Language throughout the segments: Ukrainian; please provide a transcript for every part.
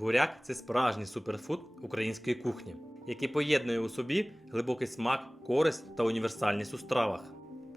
Буряк це справжній суперфуд української кухні, який поєднує у собі глибокий смак, користь та універсальність у стравах.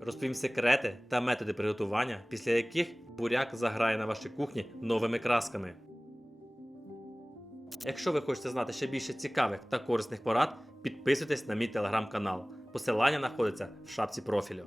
Розповім секрети та методи приготування, після яких буряк заграє на вашій кухні новими красками. Якщо ви хочете знати ще більше цікавих та корисних порад, підписуйтесь на мій телеграм-канал. Посилання знаходиться в шапці профілю.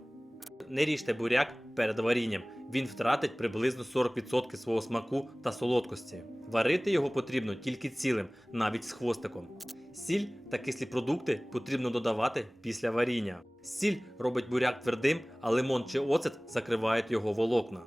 Не ріжте буряк перед варінням, він втратить приблизно 40% свого смаку та солодкості. Варити його потрібно тільки цілим, навіть з хвостиком. Сіль та кислі продукти потрібно додавати після варіння. Сіль робить буряк твердим, а лимон чи оцет закривають його волокна.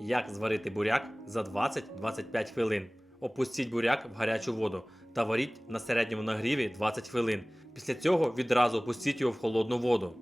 Як зварити буряк за 20-25 хвилин. Опустіть буряк в гарячу воду та варіть на середньому нагріві 20 хвилин. Після цього відразу опустіть його в холодну воду.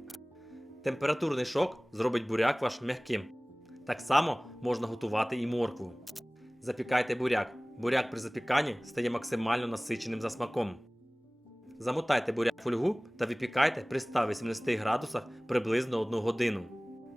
Температурний шок зробить буряк ваш м'яким. Так само можна готувати і моркву. Запікайте буряк. Буряк при запіканні стає максимально насиченим за смаком. Замотайте буряк в фольгу та випікайте при 180 градусах приблизно 1 годину.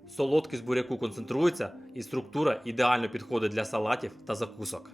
Солодкість буряку концентрується і структура ідеально підходить для салатів та закусок.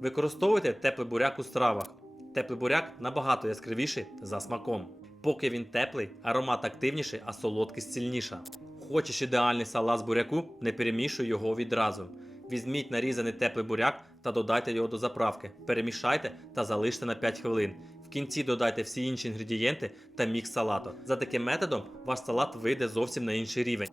Використовуйте теплий буряк у стравах. Теплий буряк набагато яскравіший за смаком. Поки він теплий, аромат активніший, а солодкість сильніша. Хочеш ідеальний салат з буряку, не перемішуй його відразу. Візьміть нарізаний теплий буряк та додайте його до заправки. Перемішайте та залиште на 5 хвилин. В кінці додайте всі інші інгредієнти та мікс салату. За таким методом ваш салат вийде зовсім на інший рівень.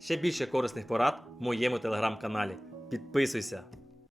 Ще більше корисних порад в моєму телеграм-каналі. Підписуйся!